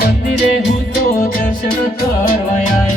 મંદિરે હું તો દર્શન કરવા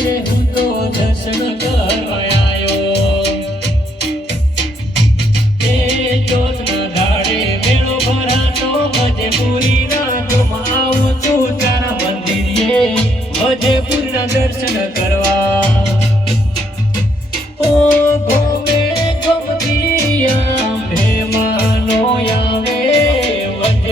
મંદિરે હું તો દર્શન કરવા આયો એ ચોથના દાડે મેળો ભરાતો વજેપુરીના જોમાં આવું છું તારા મંદિરે વજેપુરીના દર્શન કરવા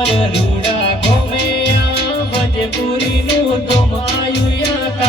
થાવર રૂડા ગોમે આ વજેપુરીનું તો માયુયા થાવર